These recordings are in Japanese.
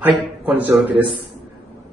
はい、こんにちは、わけです。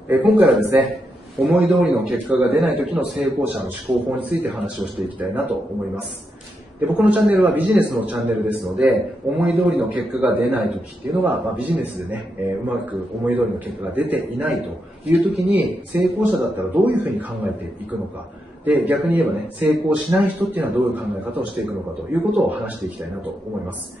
え今回はですね、思い通りの結果が出ない時の成功者の思考法について話をしていきたいなと思います。で僕のチャンネルはビジネスのチャンネルですので、思い通りの結果が出ない時っていうのは、まあ、ビジネスでね、えー、うまく思い通りの結果が出ていないという時に、成功者だったらどういうふうに考えていくのか。で、逆に言えばね、成功しない人っていうのはどういう考え方をしていくのかということを話していきたいなと思います。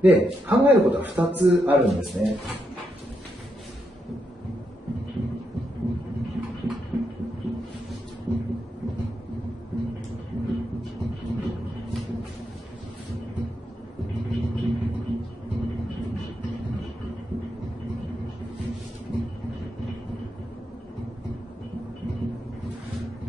で、考えることは2つあるんですね。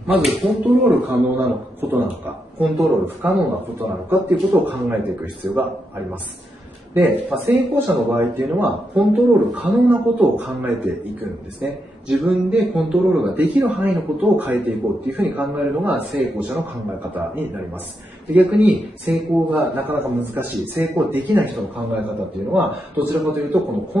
まずコントロール可能なことなのか、コントロール不可能なことなのかっていうことを考えていく必要があります。で、まあ、成功者の場合っていうのは、コントロール可能なことを考えていくんですね。自分でコントロールができる範囲のことを変えていこうっていうふうに考えるのが成功者の考え方になります。で逆に成功がなかなか難しい、成功できない人の考え方っていうのは、どちらかというと、このコ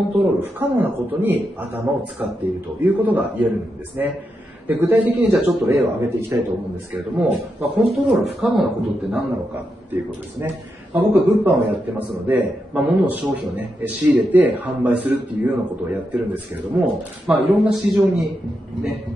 ントロール不可能なことに頭を使っているということが言えるんですね。で具体的にじゃあちょっと例を挙げていきたいと思うんですけれども、まあ、コントロール不可能なことって何なのかっていうことですね。まあ、僕は物販をやってますので、まあ、物を商品をね、仕入れて販売するっていうようなことをやってるんですけれども、まあ、いろんな市場にね、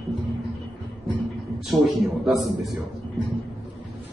商品を出すんですよ。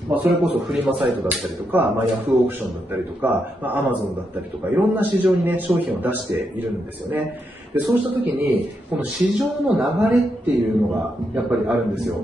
まあ、それこそフリマサイトだったりとか、まあ、ヤフーオークションだったりとか、まあ、アマゾンだったりとか、いろんな市場にね、商品を出しているんですよね。で、そうした時に、この市場の流れっていうのが、やっぱりあるんですよ。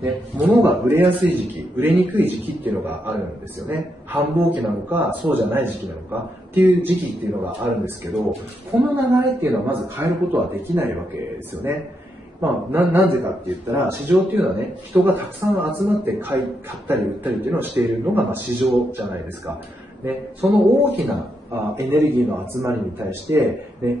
ね、物が売れやすい時期、売れにくい時期っていうのがあるんですよね。繁忙期なのか、そうじゃない時期なのかっていう時期っていうのがあるんですけど、この流れっていうのはまず変えることはできないわけですよね。まあ、な、なぜかって言ったら、市場っていうのはね、人がたくさん集まって買い、買ったり売ったりっていうのをしているのが、まあ、市場じゃないですか。ね、その大きなあエネルギーの集まりに対して、ね、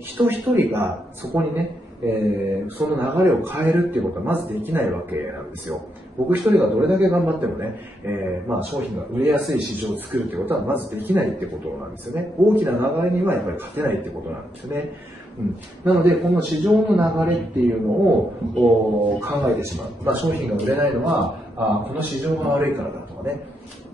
人一人がそこにね、えー、その流れを変えるっていうことはまずできないわけなんですよ。僕一人がどれだけ頑張ってもね、えー、まあ商品が売れやすい市場を作るってことはまずできないってことなんですよね。大きな流れにはやっぱり勝てないってことなんですよね。うん、なので、この市場の流れっていうのを考えてしまう。まあ、商品が売れないのはあ、この市場が悪いからだとかね、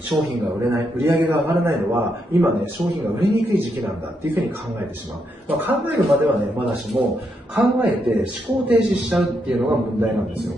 商品が売れない、売り上げが上がらないのは、今ね、商品が売れにくい時期なんだっていうふうに考えてしまう。まあ、考えるまではね、まだしも、考えて思考停止しちゃうっていうのが問題なんですよ。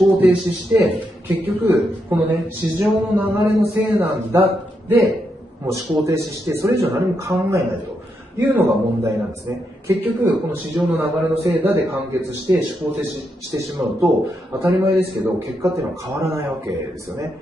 思考停止して、結局、このね、市場の流れのせいなんだで、もう思考停止して、それ以上何も考えないと。いうのが問題なんですね。結局、この市場の流れのせいだで完結して思考停止してしまうと、当たり前ですけど、結果っていうのは変わらないわけですよね。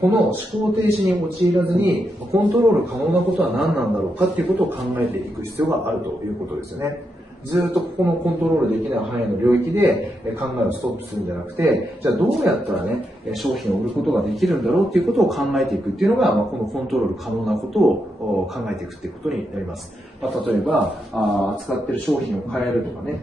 この思考停止に陥らずに、コントロール可能なことは何なんだろうかっていうことを考えていく必要があるということですよね。ずっとここのコントロールできない範囲の領域で考えをストップするんじゃなくて、じゃあどうやったらね、商品を売ることができるんだろうっていうことを考えていくっていうのが、まあ、このコントロール可能なことを考えていくっていうことになります。まあ、例えばあ、扱ってる商品を変えるとかね、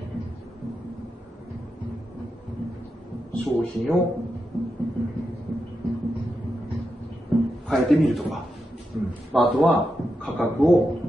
商品を変えてみるとか、うん。まあ、あとは価格を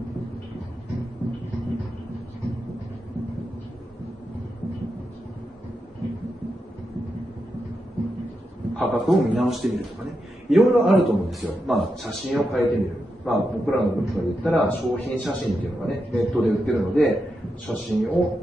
を見直してみるとかね、いろいろあると思うんですよ。まあ、写真を変えてみる。まあ、僕らの文化で言ったら、商品写真っていうのがね、ネットで売ってるので、写真を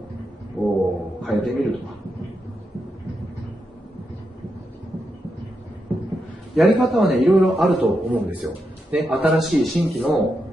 変えてみるとか。やり方はね、いろいろあると思うんですよ。ね、新しい新規の、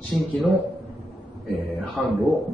新規の、えー、販路を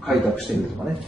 開拓してみるとかね。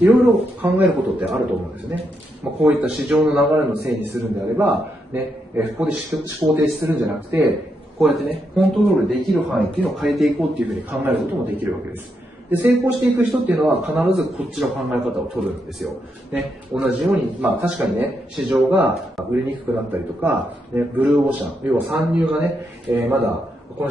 いろいろ考えることってあると思うんですね。まあ、こういった市場の流れのせいにするんであれば、ね、えここで思考停止するんじゃなくて、こうやってね、コントロールできる範囲っていうのを変えていこうっていうふうに考えることもできるわけです。で成功していく人っていうのは必ずこっちの考え方を取るんですよ。ね、同じように、まあ確かにね、市場が売れにくくなったりとか、ね、ブルーオーシャン、要は参入がね、えー、まだこの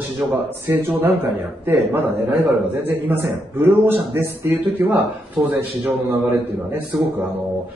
市場が成長段階にあって、まだね、ライバルが全然いません。ブルーオーシャンですっていう時は、当然市場の流れっていうのはね、すごくあの、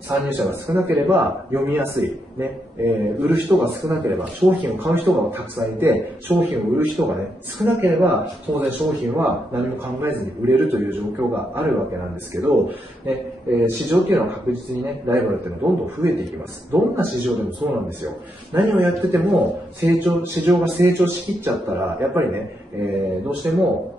参入者が少なければ読みやすい、ねえー、売る人が少なければ商品を買う人がたくさんいて商品を売る人が、ね、少なければ当然商品は何も考えずに売れるという状況があるわけなんですけど、ねえー、市場っていうのは確実に、ね、ライバルっていうのはどんどん増えていきます。どんな市場でもそうなんですよ。何をやってても成長市場が成長しきっちゃったらやっぱりね、えー、どうしても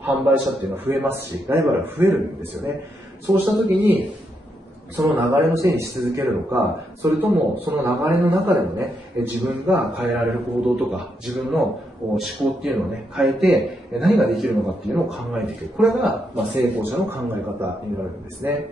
販売者っていうのは増えますしライバルが増えるんですよね。そうした時にその流れのせいにし続けるのか、それともその流れの中でもね、自分が変えられる行動とか、自分の思考っていうのをね、変えて、何ができるのかっていうのを考えていく。これが、まあ、成功者の考え方になるんですね。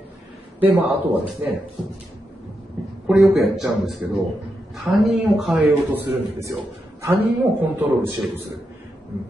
で、まあ、あとはですね、これよくやっちゃうんですけど、他人を変えようとするんですよ。他人をコントロールしようとする。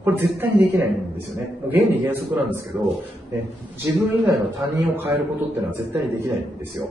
これ絶対にできないんですよね。原理原則なんですけど、ね、自分以外の他人を変えることっていうのは絶対にできないんですよ。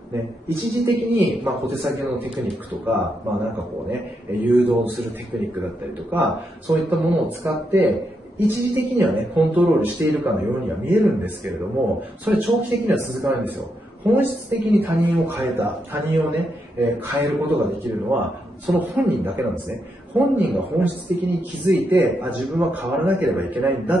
ね、一時的に、まあ、小手先のテクニックとか、まあ、なんかこうね、誘導するテクニックだったりとか、そういったものを使って、一時的にはね、コントロールしているかのようには見えるんですけれども、それ長期的には続かないんですよ。本質的に他人を変えた、他人をね、え、変えることができるのは、その本人だけなんですね。本人が本質的に気づいて、あ、自分は変わらなければいけないんだ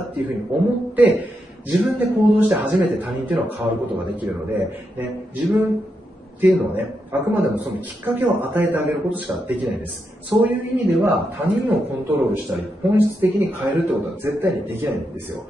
っていうふうに思って、自分で行動して初めて他人っていうのは変わることができるので、ね、自分っていうのはね、あくまでもそのきっかけを与えてあげることしかできないんです。そういう意味では他人をコントロールしたり、本質的に変えるってことは絶対にできないんですよ。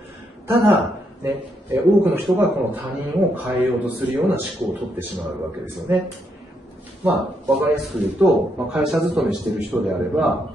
ただ、ね、多くの人がこの他人を変えようとするような思考を取ってしまうわけですよね。まあ、わかりやすく言うと、まあ、会社勤めしてる人であれば、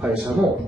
会社の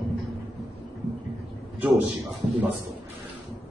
上司がいますと。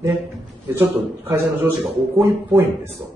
で、でちょっと会社の上司が怒りっぽいんですと。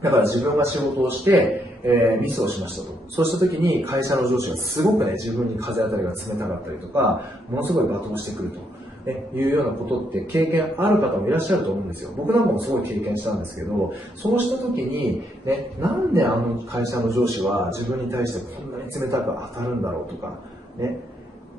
だから自分が仕事をして、えー、ミスをしましたと。そうした時に会社の上司がすごくね、自分に風当たりが冷たかったりとか、ものすごい罵倒してくると。ね、いうようなことって経験ある方もいらっしゃると思うんですよ。僕なんかもすごい経験したんですけど、そうした時に、ね、なんであの会社の上司は自分に対してこんなに冷たく当たるんだろうとか、ね、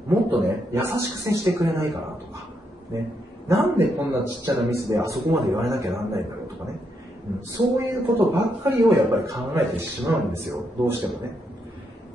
もっとね、優しく接してくれないかなとか、ね、なんでこんなちっちゃなミスであそこまで言われなきゃなんないんだろうとかね、うん、そういうことばっかりをやっぱり考えてしまうんですよ。どうしてもね。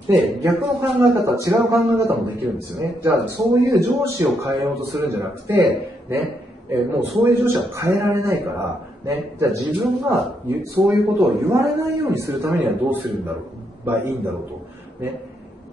で、逆の考え方、違う考え方もできるんですよね。じゃあ、そういう上司を変えようとするんじゃなくて、ね、えもうそういう上司は変えられないから、ね、じゃあ自分がそういうことを言われないようにするためにはどうするんだろう、ばいいんだろうと。ね、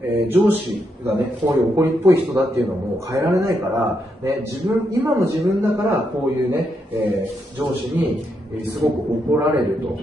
えー、上司がね、こういう怒りっぽい人だっていうのも変えられないから、ね、自分、今の自分だからこういうね、えー、上司に、すごく怒られると。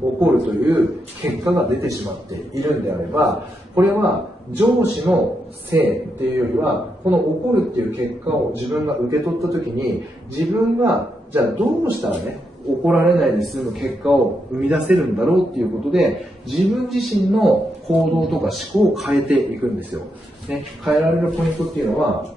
起こるという結果が出てしまっているんであれば、これは上司のせいっていうよりは、この起こるっていう結果を自分が受け取った時に、自分が、じゃあどうしたらね、怒られないで済む結果を生み出せるんだろうっていうことで、自分自身の行動とか思考を変えていくんですよ。ね、変えられるポイントっていうのは、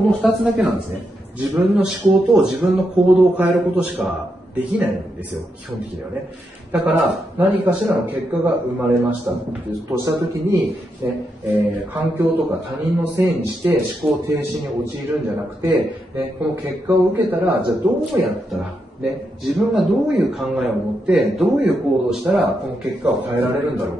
この2つだけなんですね。自分の思考と自分の行動を変えることしかできないんですよ、基本的にはね。だから何かしらの結果が生まれましたとしたときに、ねえー、環境とか他人のせいにして思考停止に陥るんじゃなくて、ね、この結果を受けたら、じゃあどうやったらで、自分がどういう考えを持って、どういう行動をしたら、この結果を変えられるんだろう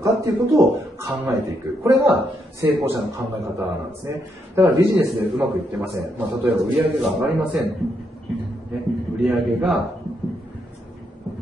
かっていうことを考えていく。これが成功者の考え方なんですね。だからビジネスでうまくいってません。まあ、例えば売上が上がりません。ね、売上が、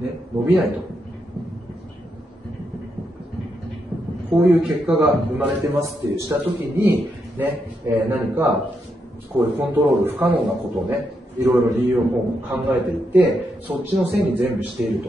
ね、伸びないと。こういう結果が生まれてますってしたときに、ね、えー、何かこういうコントロール不可能なことをね、いろいろ理由を考えていって、そっちのせいに全部している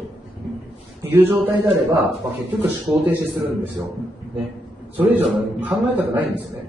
という状態であれば、まあ、結局思考停止するんですよ。ね。それ以上何も考えたくないんですね。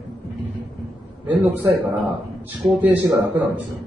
めんどくさいから思考停止が楽なんですよ。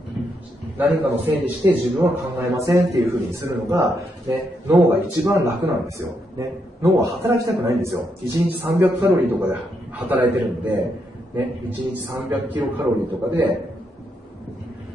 何かのせいにして自分は考えませんっていうふうにするのが、ね、脳が一番楽なんですよ。ね、脳は働きたくないんですよ。1日300カロリーとかで働いてるので、ね、1日300キロカロリーとかで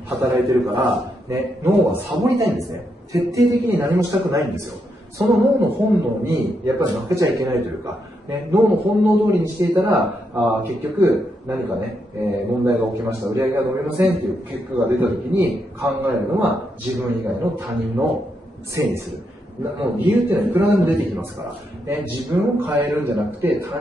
働いてるから、ね、脳はサボりたいんですね。徹底的に何もしたくないんですよ。その脳の本能にやっぱり負けちゃいけないというか、ね、脳の本能通りにしていたら、あ結局何かね、えー、問題が起きました、売り上げが伸びませんっていう結果が出た時に考えるのは自分以外の他人のせいにする。もう理由っていうのはいくらでも出てきますから、ね、自分を変えるんじゃなくて他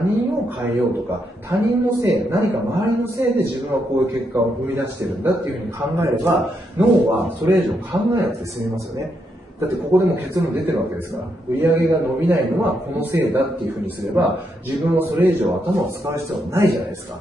人を変えようとか他人のせい何か周りのせいで自分はこういう結果を生み出してるんだっていうふうに考えれば脳はそれ以上考えなくて済みますよねだってここでも結論出てるわけですから、売り上げが伸びないのはこのせいだっていうふうにすれば、自分はそれ以上頭を使う必要はないじゃないですか。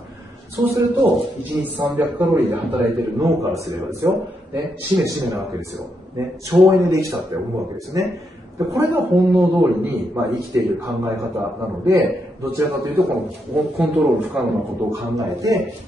そうすると、1日300カロリーで働いてる脳からすればですよ、ね、しめしめなわけですよ。ね、省エネできたって思うわけですよね。でこれが本能通りに、まあ、生きている考え方なので、どちらかというと、このコントロール不可能なことを考え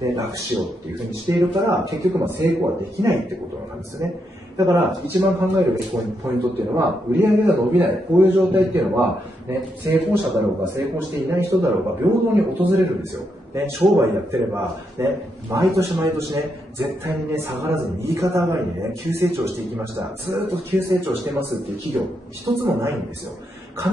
て、ね、楽しようっていうふうにしているから、結局まあ成功はできないってことなんですね。だから一番考えるべきポイントっていうのは売上が伸びないこういう状態っていうのは、ね、成功者だろうが成功していない人だろうが平等に訪れるんですよ、ね、商売やってれば、ね、毎年毎年ね絶対にね下がらずに右肩上がりにね急成長していきました。ずっと急成長してますっていう企業一つもないんですよ。必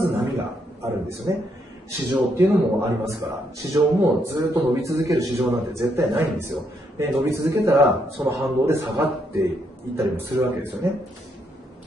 ず波があるんですよね。市場っていうのもありますから。市場もずっと伸び続ける市場なんて絶対ないんですよ。で伸び続けたらその反動で下がっていったりもするわけですよね。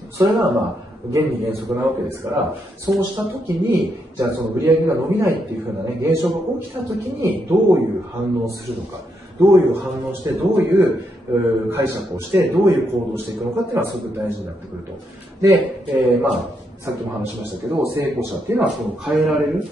それがまあ原理原則なわけですからそうした時にじゃあその売り上げが伸びないっていうふうなね現象が起きた時にどういう反応をするのかどういう反応してどういう解釈をしてどういう行動をしていくのかっていうのはすごく大事になってくるとで、えー、まあさっきも話しましたけど成功者っていうのはその変えられる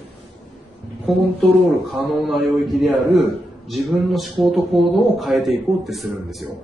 コントロール可能な領域である自分の思考と行動を変えていこうってするんですよ。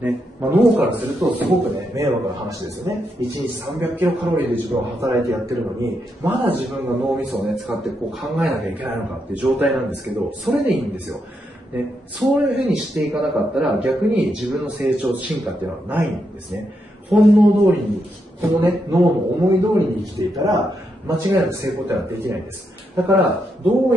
ねまあ、脳からするとすごくね迷惑な話ですよね。1日300キロカロリーで自分は働いてやってるのにまだ自分が脳みそをね使ってこう考えなきゃいけないのかっていう状態なんですけどそれでいいんですよ。ね、そういうふうにしていかなかったら逆に自分の成長進化っていうのはないんですね。本能通りにこのね脳の思い通りに生きていたら間違いなく成功ってのはできないんです。だから、どう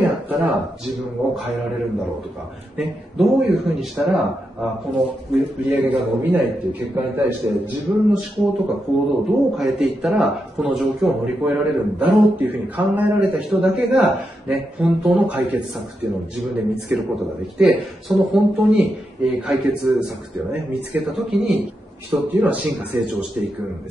やったら自分を変えられるんだろうとか、ね、どういうふうにしたら、あこの売り上げが伸びないっていう結果に対して自分の思考とか行動をどう変えていったら、この状況を乗り越えられるんだろうっていうふうに考えられた人だけが、ね、本当の解決策っていうのを自分で見つけることができて、その本当に解決策っていうのをね、見つけた時に、人っていうのは進化成長していくんで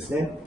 すね。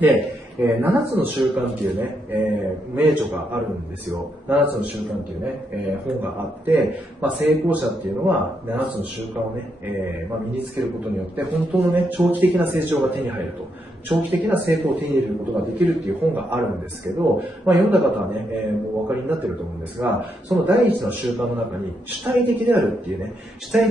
で、えー、7つの習慣っていうね、えー、名著があるんですよ。7つの習慣っていうね、えー、本があって、まあ、成功者っていうのは7つの習慣をね、えまあ、身につけることによって本当のね、長期的な成長が手に入ると。長期的な成功を手に入れることができるっていう本があるんですけど、まあ、読んだ方はね、えー、もうお分かりになってると思うんですが、その第一の習慣の中に主体的であるっていうね、主体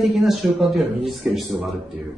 的な習慣というのを身につける必要があるっていう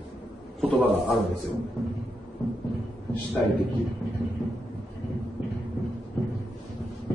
言葉があるんですよ。主体的。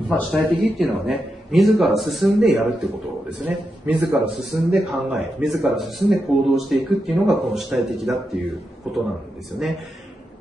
まあ、主体的っていうのはね、自ら進んでやるってことですね。自ら進んで考え、自ら進んで行動していくっていうのがこの主体的だっていうことなんですよね。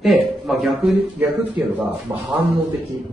で、まあ、逆、逆っていうのが、まあ、反応的。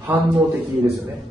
反応的ですよね。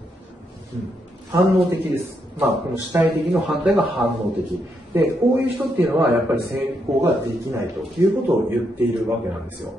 うん、反応的です。まあ、この主体的の反対が反応的。で、こういう人っていうのはやっぱり成功ができないということを言っているわけなんですよ。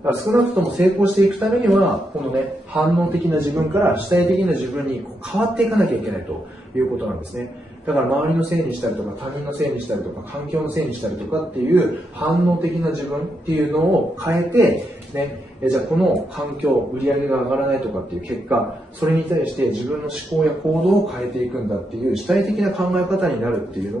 だから少なくとも成功していくためには、このね、反応的な自分から主体的な自分にこう変わっていかなきゃいけないということなんですね。だから周りのせいにしたりとか他人のせいにしたりとか環境のせいにしたりとかっていう反応的な自分っていうのを変えて、ね、じゃあこの環境、売り上げが上がらないとかっていう結果、それに対して自分の思考や行動を変えていくんだっていう主体的な考え方になるっていうの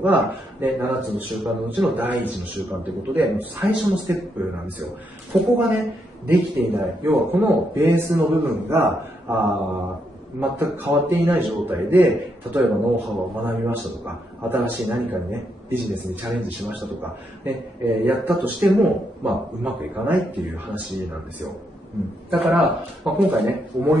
が、ね、7つの習慣のうちの第1の習慣ということで、最初のステップなんですよ。ここがね、できていない。要はこのベースの部分が、あ全く変わっていない状態で、例えばノウハウを学びましたとか、新しい何かにね、ビジネスにチャレンジしましたとか、ね、えー、やったとしても、まあ、うまくいかないっていう話なんですよ。うん、だから、まあ、今回ね、思い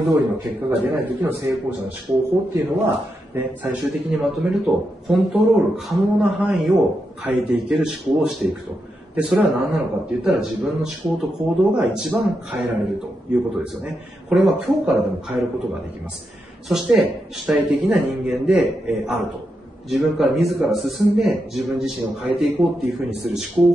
通りの結果が出ない時の成功者の思考法っていうのは、ね、最終的にまとめると、コントロール可能な範囲を変えていける思考をしていくと。で、それは何なのかって言ったら自分の思考と行動が一番変えられるということですよね。これは今日からでも変えることができます。そして、主体的な人間で、えあると。自分から自ら進んで自分自身を変えていこうっていうふうにする思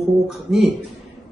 考法に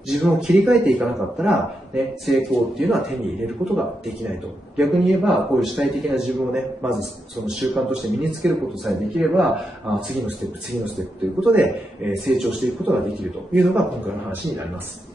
自分を切り替えていかなかったら、ね、成功っていうのは手に入れることができないと。逆に言えば、こういう主体的な自分をね、まずその習慣として身につけることさえできれば、あ次のステップ、次のステップということで、えー、成長していくことができるというのが今回の話になります。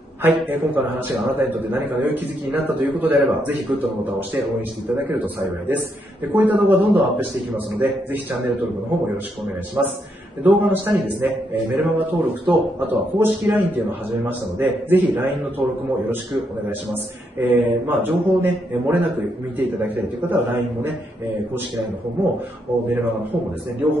はい、えー、今回の話があなたにとって何かの良い気づきになったということであれば、ぜひグッドのボタンを押して応援していただけると幸いです。でこういった動画どんどんアップしていきますので、ぜひチャンネル登録の方もよろしくお願いします。動画の下にですね、えメルマガ登録と、あとは公式 LINE っていうのを始めましたので、ぜひ LINE の登録もよろしくお願いします。えー、まあ、情報をね、漏れなく見ていただきたいという方は LINE もね、え公式 LINE の方も、メルマガの方もですね、両方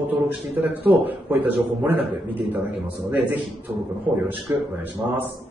登録していただくと、こういった情報漏れなく見ていただけますので、ぜひ登録の方よろしくお願いします。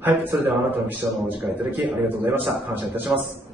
はい、それではあなたの貴重なお時間いただきありがとうございました。感謝いたします。